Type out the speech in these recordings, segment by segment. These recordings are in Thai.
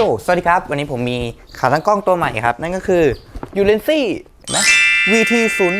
โยสวัสดีครับ วันนี้ผมมีขาตั้งกล้องตัวใหม่ครับ นั่นก็คือ u l e n c y เห็นไหม VT 0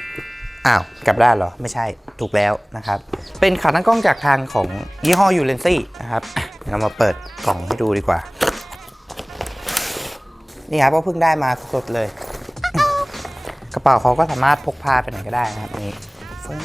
1 อ้าว กลับด้านเหรอ ไม่ใช่ถูกแล้วนะครับ เป็นขาตั้งกล้องจากทางของยี่ห้อ u l e n c y นะครับเดี๋ยวเรามาเปิดกล่องให้ดูดีกว่า นี่ครับก็เพิ่งได้มาสดๆเลย กระเป๋าเขาก็สามารถพกพาไปไหนก็ได้นะครับนี่ฟึ๊บ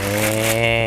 นี่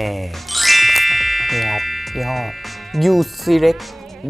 ยี่ห้อ u s e r e x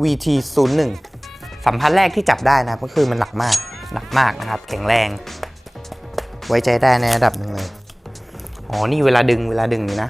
VT 0 1 สัมผัสแรกที่จับได้นะก็คือมันหนักมากหนักมากนะครับ แข็งแรง ไว้ใจได้ในระดับหนึ่งเลย อ๋อ นี่เวลาดึงเวลาดึงนี่นะ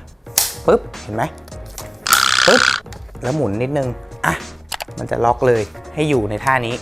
ปึ๊บ เห็นไหมปึ๊บ แล้วหมุนนิดนึง อะ มันจะล็อกเลยให้อยู่ในท่านี้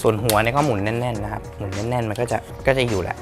ส่วนหัวเนี่ยก็หมุนแน่นๆนะครับ หมุนแน่นๆ มันก็จะก็จะอยู่แหละ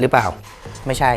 หรือเปล่า ไม่ใช่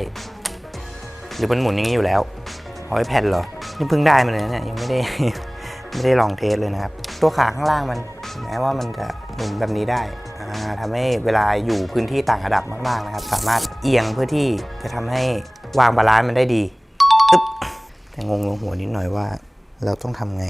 หรือมันหมุนอย่างนี้อยู่แล้ว เอาไว้แผ่นเหรอ นี่เพิ่งได้มาเลยนะเนี่ยยังไม่ได้ไม่ได้ลองเทสเลยนะครับ ตัวขาข้างล่างมันแม้ว่ามันจะหมุนแบบนี้ได้อ่าทำให้เวลาอยู่พื้นที่ต่างระดับมากๆนะครับ สามารถเอียงเพื่อที่จะทำให้วางบาลานซ์มันได้ดีอึ๊บแต่งงลงหัวนิดหน่อยว่าเราต้องทำไง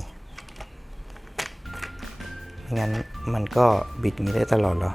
ไม่งั้นมันก็บิดงี้ได้ตลอดเหรอ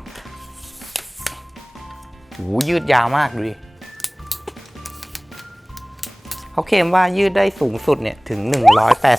โหยืดยาวมากดูดิ เขาเคลมว่ายืดได้สูงสุดเนี่ยถึง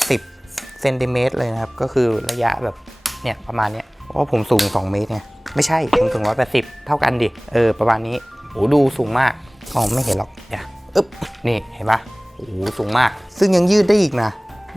180เซนติเมตรเลยนะครับ ก็คือระยะแบบเนี่ยประมาณเนี้ยเพราะผมสูง 2 เมตรเนี่ยไม่ใช่ผมถึง 180 เท่ากันดิ เออ ประมาณนี้โหดูสูงมากอ๋อไม่เห็นหรอกอย่าอึ๊บนี่เห็นปะโอ้สูงมาก ซึ่งยังยืดได้อีกนะ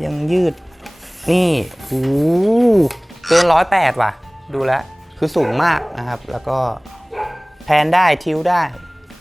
ยังยืด นี่โอ้เกินร้อยแปดว่ะ ดูแล้วคือสูงมากนะครับ แล้วก็แพนได้ทิวได้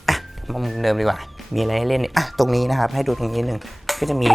อะมามุมเดิมดีกว่า มีอะไรให้เล่นอะตรงนี้นะครับ ให้ดูตรงนี้นิดนึงก็จะมี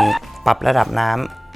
ปรับระดับน้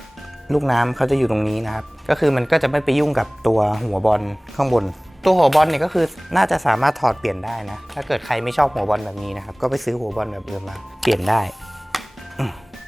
ำลูกน้ำเขาจะอยู่ตรงนี้นะครับ ก็คือมันก็จะไม่ไปยุ่งกับตัวหัวบอลข้างบน ตัวหัวบอลเนี่ยก็คือน่าจะสามารถถอดเปลี่ยนได้นะ ถ้าเกิดใครไม่ชอบหัวบอลแบบนี้นะครับ ก็ไปซื้อหัวบอลแบบอื่นมา เปลี่ยนได้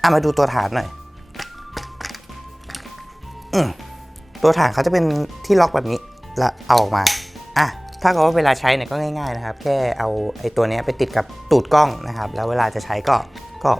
อะมาดูตัวฐานหน่อยอืตัวฐานเขาจะเป็นที่ล็อกแบบนี้ แล้วเอาออกมา ถ้าเกิดว่าเวลาใช้เนี่ยก็ง่ายๆนะครับ แค่เอาไอ้ตัวนี้ไปติดกับตูดกล้องนะครับ แล้วเวลาจะใช้ก็ก็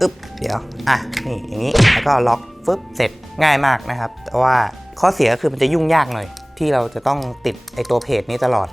อึ๊บเดี๋ยวอะนี่อย่างนี้แล้วก็ล็อกฟึบเสร็จง่ายมากนะครับ แต่ว่าข้อเสียก็คือมันจะยุ่งยากหน่อย ที่เราจะต้องติดไอ้ตัวเพจนี้ตลอด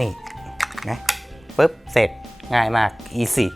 นี่นะฟึบเสร็จง่ายมาก easy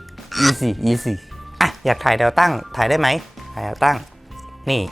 easy easy อะอยากถ่ายแนวตั้งถ่ายได้ไหมถ่ายแนวตั้ง นี่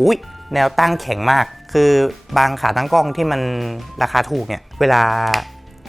อุ้ยแนวตั้งแข็งมาก คือบางขาตั้งกล้องที่มันราคาถูกเนี่ย เวลา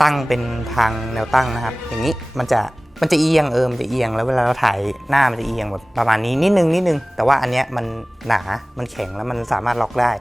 ตั้งเป็นทางแนวตั้งนะครับ อย่างนี้มันจะมันจะเอียงเออมันจะเอียงแล้วเวลาเราถ่ายหน้ามันจะเอียงแบบประมาณนี้นิดนึงนิดนึง แต่ว่าอันเนี้ยมันหนา มันแข็งแล้วมันสามารถล็อกได้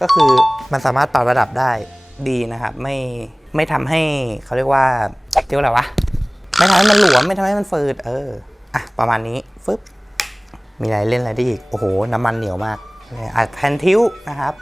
ก็คือมันสามารถปรับระดับได้ดีนะครับ ไม่ไม่ทำให้เขาเรียกว่าเรียกว่าอะไรวะไม่ทำให้มันหลวมไม่ทำให้มันฝืดเอออะประมาณนี้ฟึบมีอะไรเล่นอะไรได้อีกโอ้โหน้ำมันเหนียวมากอัดแผ่นทิ้วนะครับ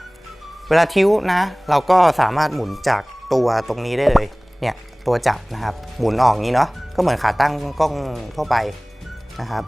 เวลาทิ้วนะ เราก็สามารถหมุนจากตัวตรงนี้ได้เลย เนี่ยตัวจับนะครับหมุนออกงี้เนาะก็เหมือนขาตั้งกล้องทั่วไปนะครับ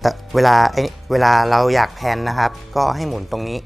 แต่เวลาไอเวลาเราอยากแพนนะครับ ก็ให้หมุนตรงนี้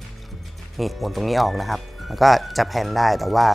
นี่หมุนตรงนี้ออกนะครับ มันก็จะแพนได้แต่ว่า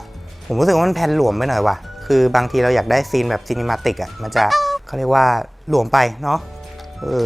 ผมรู้สึกว่ามันแพนหลวมไปหน่อยว่ะคือบางทีเราอยากได้ซีนแบบซีนิมาติกอะมันจะเขาเรียกว่าหลวมไปเนาะเออ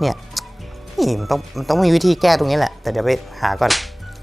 เนี่ยนี่มันต้องมันต้องมีวิธีแก้ตรงนี้แหละ แต่เดี๋ยวไปหาก่อน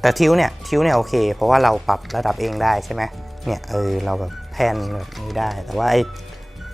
แต่ทิวเนี่ยทิวเนี่ยโอเค เพราะว่าเราปรับระดับเองได้ใช่ไหมเนี่ยเออเราแบบแพนแบบนี้ได้ แต่ว่าไอ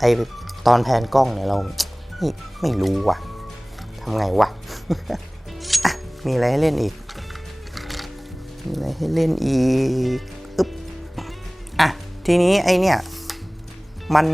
ไอตอนแพนกล้องเนี่ยเราไม่ไม่รู้ว่ะทำไงวะอะมีอะไรให้เล่นอีก มีอะไรให้เล่นอีกอึ๊บอะทีนี้ไอเนี่ยมัน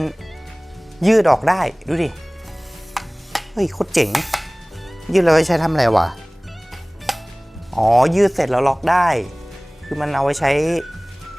ยืดออกได้ดูดิ เฮ้ยโคตรเจ๋ง ยืดแล้วไว้ใช้ทำอะไรวะ อ๋อ ยืดเสร็จแล้วล็อกได้ คือมันเอาไว้ใช้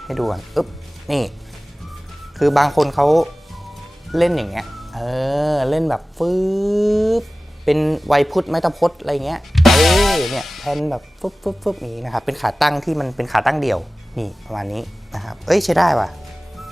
ให้ดูก่อนอึ๊บ นี่ คือบางคนเขาเล่นอย่างเงี้ย เออ เล่นแบบฟืบเป็นไวพุทธไม้ตะพดอะไรเงี้ย เออ เนี่ยแพนแบบฟึบฟึบฟึบนี้นะครับ เป็นขาตั้งที่มันเป็นขาตั้งเดี่ยว นี่ประมาณนี้นะครับ เอ้ยใช้ได้ว่ะ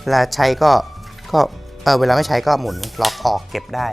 เวลาใช้ก็ ก็ เออ เวลาไม่ใช้ก็หมุนล็อกออกเก็บได้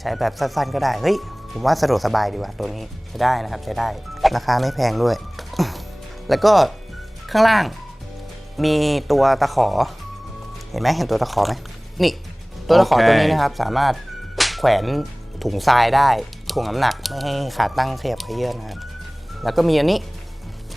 ใช้แบบสั้นๆก็ได้ เฮ้ย ผมว่าสะดวกสบายดีว่ะตัวนี้ ใช้ได้นะครับใช้ได้ ราคาไม่แพงด้วย แล้วก็ข้างล่างมีตัวตะขอ เห็นไหมเห็นตัวตะขอไหมนี่ ตัวตะขอโอเคตัวนี้นะครับ สามารถแขวนถุงทรายได้ถ่วงน้ำหนักไม่ให้ขาตั้งขยับเขยื้อนนะครับ แล้วก็มีอันนี้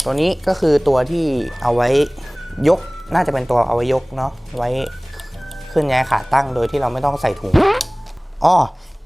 ตัวนี้ก็คือตัวที่เอาไว้ยกน่าจะเป็นตัวเอาไว้ยกเนาะไว้เคลื่อนย้ายขาตั้งโดยที่เราไม่ต้องใส่ถุงอ้อ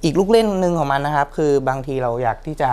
อีกลูกเล่นหนึ่งของมันนะครับ คือบางทีเราอยากที่จะ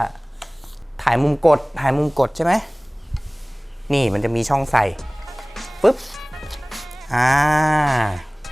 ถ่ายมุมกด ถ่ายมุมกดใช่ไหม นี่มันจะมีช่องใส่ปุ๊บ อ่า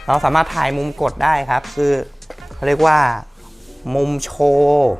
เราสามารถถ่ายมุมกดได้ครับ คือเขาเรียกว่ามุมโชว์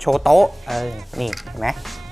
โชว์โต๊ะ เออ นี่เห็นไหม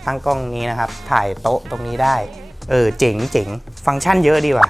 ตั้งกล้องนี้นะครับ ถ่ายโต๊ะตรงนี้ได้ เออ เจ๋งเจ๋งฟังก์ชันเยอะดีว่ะ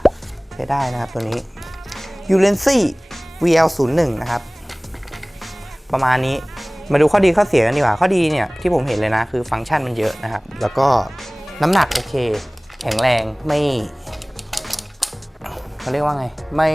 ใช้ได้นะครับตัวนี้ u l e n c y VL01 นะครับ ประมาณนี้ มาดูข้อดีข้อเสียกันดีกว่า ข้อดีเนี่ยที่ผมเห็นเลยนะ คือฟังก์ชันมันเยอะนะครับ แล้วก็น้ำหนักโอเค แข็งแรงไม่เขาเรียกว่าไง ไม่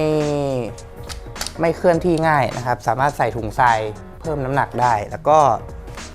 ไม่เคลื่อนที่ง่ายนะครับ สามารถใส่ถุงทรายเพิ่มน้ำหนักได้ แล้วก็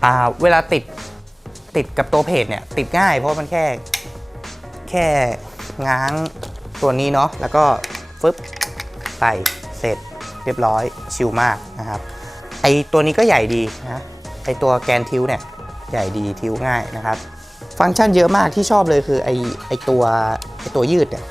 อ่าเวลาติดติดกับตัวเพจเนี่ยติดง่าย เพราะมันแค่แค่ง้างตัวนี้เนาะแล้วก็ฟึบใส่เสร็จเรียบร้อยชิลมากนะครับ ไอตัวนี้ก็ใหญ่ดีนะไอตัวแกนทิวเนี่ยใหญ่ดีทิวง่ายนะครับ ฟังก์ชันเยอะมากที่ชอบเลยคือไอไอตัวไอตัวยืดเนี่ย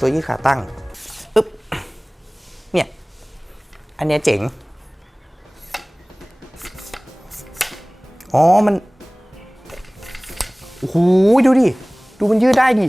ตัวยืดขาตั้งอึ๊บเนี่ยอันเนี้ยเจ๋งอ๋อมันโอ้โหดูดิ ดูมันยืดได้ดิ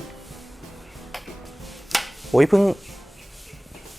โอ้ยเพิ่ง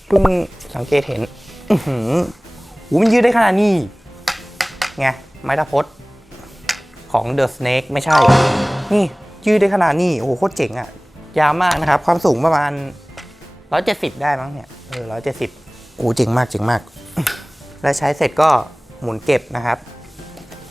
เพิ่งสังเกตเห็น อือ หือโอ้มันยืดได้ขนาดนี้ ไง ไม้ตะพดของ The Snake ไม่ใช่ นี่ยืดได้ขนาดนี้ โอ้โห โคตรเจ๋งอะยาวมากนะครับ ความสูงประมาณ 170 ได้มั้งเนี่ย เออ 170 โอ้เจ๋งมาก เจ๋งมาก แล้วใช้เสร็จก็หมุนเก็บนะครับ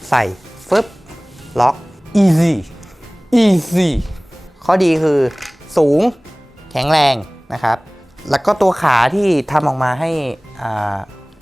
ใส่ฟึบล็อก easy easy ข้อดีคือสูงแข็งแรงนะครับ แล้วก็ตัวขาที่ทำออกมาให้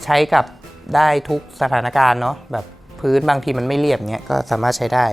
ใช้กับ ได้ทุกสถานการณ์เนาะแบบพื้นบางทีมันไม่เรียบเนี้ยก็สามารถใช้ได้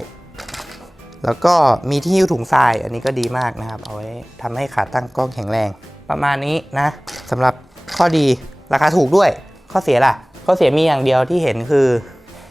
แล้วก็มีที่หิ้วถุงทรายอันนี้ก็ดีมากนะครับ เอาไว้ทำให้ขาตั้งกล้องแข็งแรง ประมาณนี้นะสำหรับข้อดีราคาถูกด้วย ข้อเสียล่ะ ข้อเสียมีอย่างเดียวที่เห็นคือ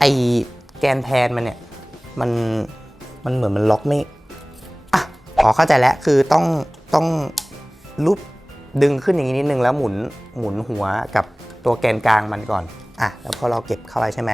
ไอแกนแพนมันเนี่ยมันมันเหมือนมันล็อกไม่อะอ๋อเข้าใจแล้วคือต้องต้องรูปดึงขึ้นอย่างนี้นิดนึงแล้วหมุนหมุนหัวกับตัวแกนกลางมันก่อน อะแล้วพอเราเก็บเข้าไปใช่ไหม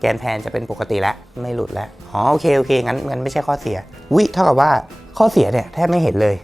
แกนแพนจะเป็นปกติแล้วไม่หลุดแล้วอ๋อโอเคโอเคงั้นงั้นไม่ใช่ข้อเสีย วิเท่ากับว่าข้อเสียเนี่ยแทบไม่เห็นเลย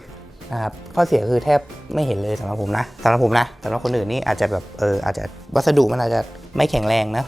นะครับข้อเสียคือแทบไม่เห็นเลยสำหรับผมนะสำหรับผมนะสำหรับคนอื่นนี่อาจจะแบบเอออาจจะวัสดุมันอาจจะไม่แข็งแรงนะ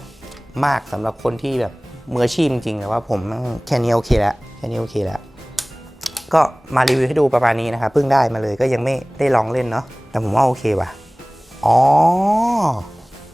มากสำหรับคนที่แบบมืออาชีพจริงๆแต่ว่าผมแค่นี้โอเคแล้วแค่นี้โอเคแล้วก็มารีวิวให้ดูประมาณนี้นะครับเพิ่งได้มาเลยก็ยังไม่ได้ลองเล่นเนาะแต่ผมว่าโอเคว่ะอ๋อ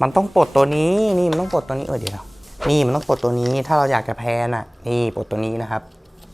มันต้องปลดตัวนี้นี่มันต้องปลดตัวนี้เออเดี๋ยวนี่มันต้องปลดตัวนี้ถ้าเราอยากจะแพนอะ นี่ปลดตัวนี้นะครับ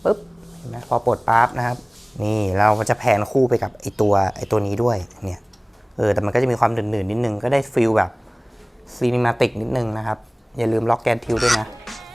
ปุ๊บเห็นไหมพอปลดปั๊บนะครับ นี่เราจะแพนคู่ไปกับไอตัวไอตัวนี้ด้วยเนี่ยเออแต่มันก็จะมีความหนืดๆนิดนึงก็ได้ฟิลแบบซีนิมาติกนิดนึงนะครับ อย่าลืมล็อกแกนทิวด้วยนะ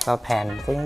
ก็แผ่นฟึ้ง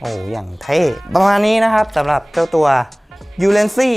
โอ้อย่างเท่ประมาณนี้นะครับสำหรับเจ้าตัว u l e n c y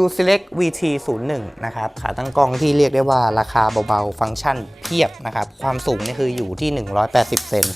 U Select VT 01นะครับขาตั้งกล้องที่เรียกได้ว่าราคาเบาๆ ฟังก์ชันเพียบนะครับ ความสูงนี่คืออยู่ที่ 180 เซน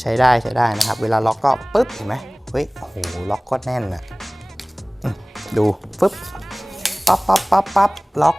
ใช้ได้ใช้ได้นะครับ เวลาล็อกก็ปึ๊บเห็นไหมเฮ้ย โอ้โห ล็อกก็แน่นนะดูปึ๊บปั๊บปั๊บปั๊บปั๊บล็อก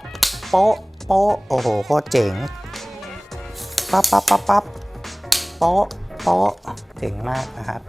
โป๊ะโป๊ะโอ้โห โคตรเจ๋งปั๊บปั๊บปั๊บปั๊บโป๊ะโป๊ะเจ๋งมากนะครับ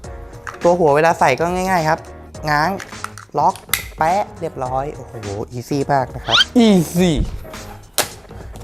ตัวหัวเวลาใส่ก็ง่าย ๆ ครับ ง้างล็อก แปะเรียบร้อย โอ้โห อีซี่มากนะครับ อีซี่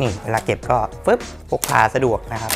นี่เวลาเก็บก็ฟึบพกพาสะดวกนะครับ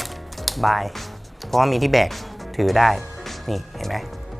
บาย เพราะว่ามีที่แบกถือได้ นี่เห็นไหม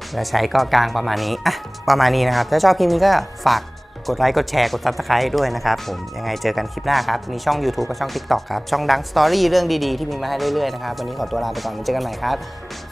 เวลาใช้ก็กลางประมาณนี้อะประมาณนี้นะครับ ถ้าชอบคลิปนี้ก็ฝากกดไลค์กดแชร์กด subscribe ด้วยนะครับผมยังไงเจอกันคลิปหน้าครับ มีช่อง YouTube กับช่อง TikTok ครับ ช่องดังสตอรี่เรื่องดีๆ ที่มีมาให้เรื่อยๆนะครับ วันนี้ขอตัวลาไปก่อนไว้เจอกันใหม่ครับ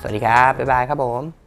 สวัสดีครับ บ๊ายบายครับผม